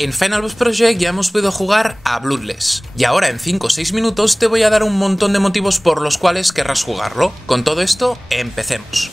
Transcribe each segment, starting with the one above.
En Final Boss Project ya hemos podido jugar a Bloodless, y ahora en 5 o 6 minutos te voy a dar un montón de motivos por los cuales querrás jugarlo. Con todo esto, empecemos.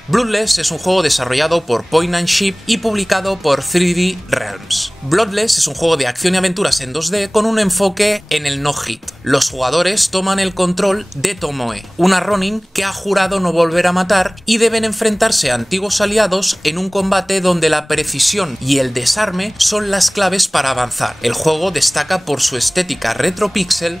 Bloodless es un juego desarrollado por Point and Ship y publicado por 3D Realms. Bloodless es un juego de acción y aventuras en 2D con un enfoque en el no-hit. Los jugadores toman el control de Tomoe, una Ronin que ha jurado no volver a matar y deben enfrentarse a antiguos aliados en un combate donde la precisión y el desarme son las claves para avanzar. El juego destaca por su estética retro-pixel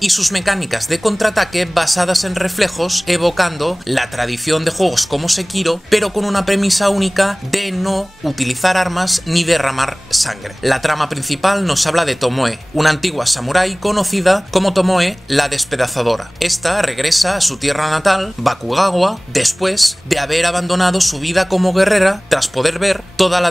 y sus mecánicas de contraataque basadas en reflejos evocando la tradición de juegos como Sekiro con una premisa única de no utilizar armas ni derramar sangre. La trama principal nos habla de Tomoe, una antigua samurái conocida como Tomoe la Despedazadora. Esta regresa a su tierra natal, Bakugawa, después de haber abandonado su vida como guerrera tras poder ver toda la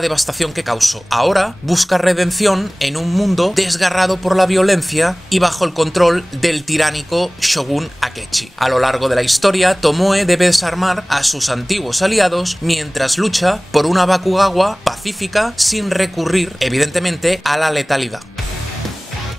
devastación que causó. Ahora busca redención en un mundo desgarrado por la violencia y bajo el control del tiránico Shogun Akechi. A lo largo de la historia, Tomoe debe desarmar a sus antiguos aliados mientras lucha por una Bakugawa pacífica sin recurrir, evidentemente, a la letalidad.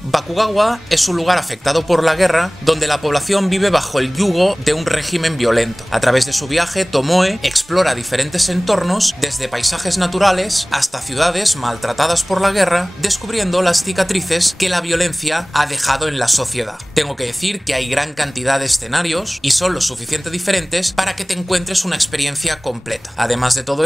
Bakugawa es un lugar afectado por la guerra donde la población vive bajo el yugo de un régimen violento. A través de su viaje, Tomoe explora diferentes entornos, desde paisajes naturales hasta ciudades maltratadas por la guerra, descubriendo las cicatrices que la violencia ha dejado en la sociedad. Tengo que decir que hay gran cantidad de escenarios y son lo suficiente diferentes para que te encuentres una experiencia completa. Además de todo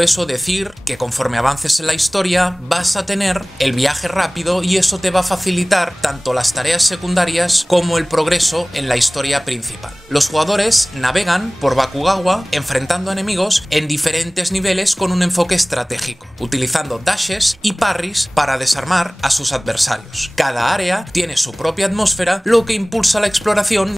eso, decir que conforme avances en la historia vas a tener el viaje rápido y eso te va a facilitar tanto las tareas secundarias como el progreso en la historia principal. Los jugadores navegan por Bakugawa enfrentando enemigos en diferentes niveles con un enfoque estratégico, utilizando dashes y parries para desarmar a sus adversarios. Cada área tiene su propia atmósfera, lo que impulsa la exploración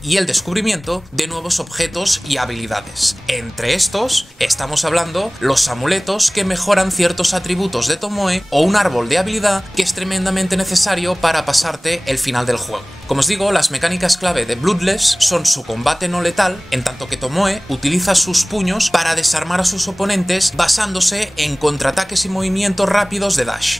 y el descubrimiento de nuevos objetos y habilidades. Entre estos, estamos hablando los amuletos que mejoran ciertos atributos de Tomoe o un árbol de habilidad que es tremendamente necesario para pasarte el final del juego. Como os digo, las mecánicas clave de Bloodless son su combate no letal, en tanto que Tomoe utiliza sus puños para desarmar a sus oponentes basándose en contraataques y movimientos rápidos de dash.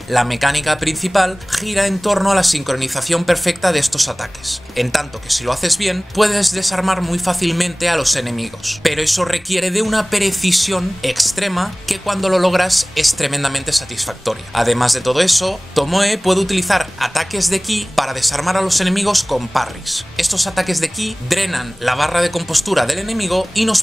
La mecánica principal gira en torno a la sincronización perfecta de estos ataques, en tanto que si lo haces bien, puedes desarmar muy fácilmente a los enemigos, pero eso requiere de una precisión extrema que cuando lo logras es tremendamente satisfactoria. Además de todo eso, Tomoe puede utilizar ataques de ki para desarmar a los enemigos con parries. Estos ataques de ki drenan la barra de compostura del enemigo y nos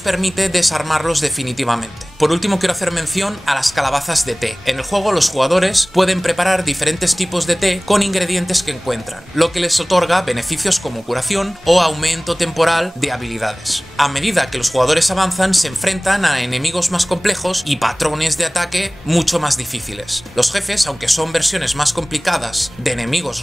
permite desarmarlos definitivamente. Por último quiero hacer mención a las calabazas de té. En el juego los jugadores pueden preparar diferentes tipos de té con ingredientes que encuentran, lo que les otorga beneficios como curación o aumento temporal de habilidades. A medida que los jugadores avanzan se enfrentan a enemigos más complejos y patrones de ataque mucho más difíciles. Los jefes, aunque son versiones más complicadas de enemigos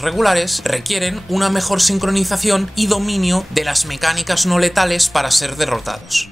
regulares, requieren una mejor sincronización y dominio de las mecánicas no letales para ser derrotados.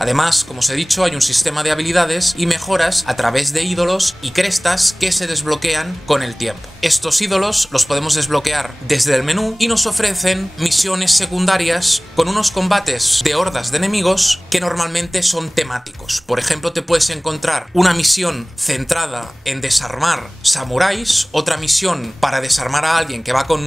Además, como os he dicho, hay un sistema de habilidades y mejoras a través de ídolos y crestas que se desbloquean con el tiempo. Estos ídolos los podemos desbloquear desde el menú y nos ofrecen misiones secundarias con unos combates de hordas de enemigos que normalmente son temáticos. Por ejemplo, te puedes encontrar una misión centrada en desarmar samuráis, otra misión para desarmar a alguien que va con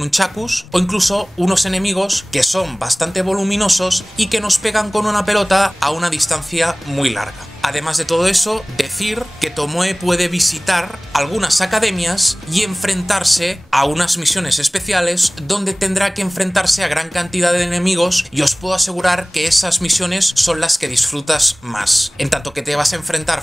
nunchakus o incluso unos enemigos que son bastante voluminosos y que nos pegan con una pelota a una distancia muy larga. Además de todo eso, decir que Tomoe puede visitar algunas academias y enfrentarse a unas misiones especiales donde tendrá que enfrentarse a gran cantidad de enemigos y os puedo asegurar que esas misiones son las que disfrutas más. En tanto que te vas a enfrentar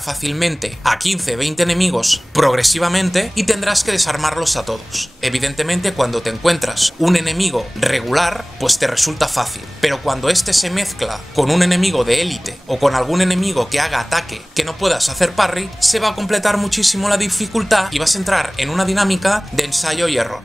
fácilmente a 15-20 enemigos progresivamente y tendrás que desarmarlos a todos. Evidentemente cuando te encuentras un enemigo regular, pues te resulta fácil. Pero cuando este se mezcla con un enemigo de élite o con algún enemigo que haga ataque que no puedas hacer parry, se va a completar muchísimo la dificultad y vas a entrar en una dinámica de ensayo y error.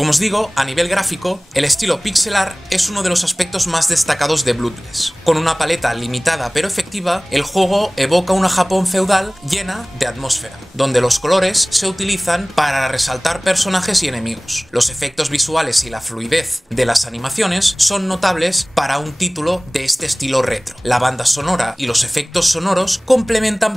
Como os digo, a nivel gráfico, el estilo pixelar es uno de los aspectos más destacados de Bloodless. Con una paleta limitada pero efectiva, el juego evoca una Japón feudal llena de atmósfera, donde los colores se utilizan para resaltar personajes y enemigos. Los efectos visuales y la fluidez de las animaciones son notables para un título de este estilo retro. La banda sonora y los efectos sonoros complementan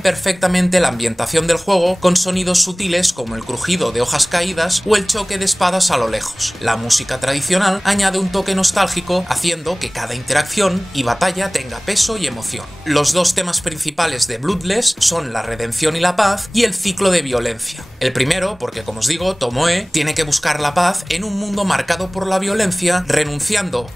perfectamente la ambientación del juego con sonidos sutiles como el crujido de hojas caídas o el choque de espadas a lo lejos. La música tradicional añade un toque nostálgico haciendo que cada interacción y batalla tenga peso y emoción. Los dos temas principales de Bloodless son la redención y la paz y el ciclo de violencia. El primero, porque como os digo, Tomoe tiene que buscar la paz en un mundo marcado por la violencia, renunciando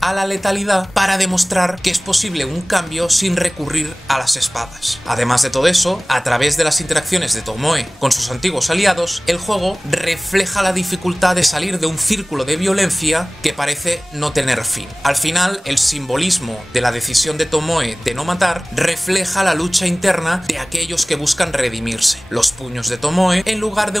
a la letalidad para demostrar que es posible un cambio sin recurrir a las espadas. Además de todo eso, a través de las interacciones de Tomoe con sus antiguos aliados, el juego refleja la dificultad de salir de un círculo de violencia que parece no tener fin. Al final, el simbolismo de la decisión de Tomoe de no matar refleja la lucha interna de aquellos que buscan redimirse. Los puños de Tomoe, en lugar de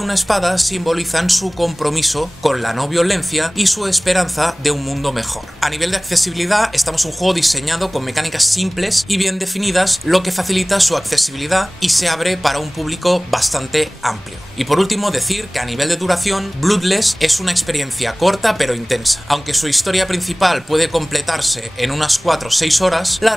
una espada, simbolizan su compromiso con la no violencia y su esperanza de un mundo mejor. A nivel de accesibilidad, estamos un juego diseñado con mecánicas simples y bien definidas, lo que facilita su accesibilidad y se abre para un público bastante amplio. Y por último, decir que a nivel de duración, Bloodless es una experiencia corta pero intensa. Aunque su historia principal puede completarse en unas 4 o 6 horas, la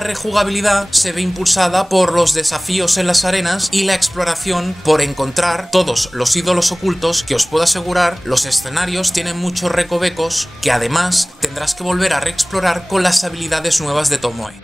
rejugabilidad se ve impulsada por los desafíos en las arenas y la exploración por encontrar todos los ídolos ocultos que os puedo asegurar los escenarios tienen muchos recovecos que además tendrás que volver a reexplorar con las habilidades nuevas de Tomoe.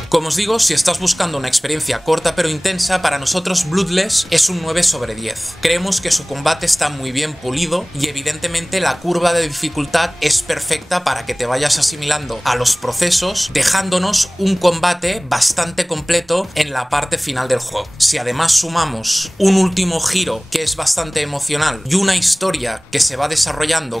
Como os digo, si estás buscando una experiencia corta pero intensa, para nosotros Bloodless es un 9 sobre 10. Creemos que su combate está muy bien pulido y evidentemente la curva de dificultad es perfecta para que te vayas asimilando a los procesos, dejándonos un combate bastante completo en la parte final del juego. Si además sumamos un último giro que es bastante emocional y una historia que se va desarrollando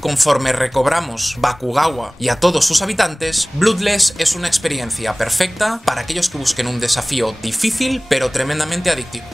conforme recobramos Bakugawa y a todos sus habitantes, Bloodless es una experiencia perfecta para aquellos que busquen un desafío difícil pero tremendamente adictivo.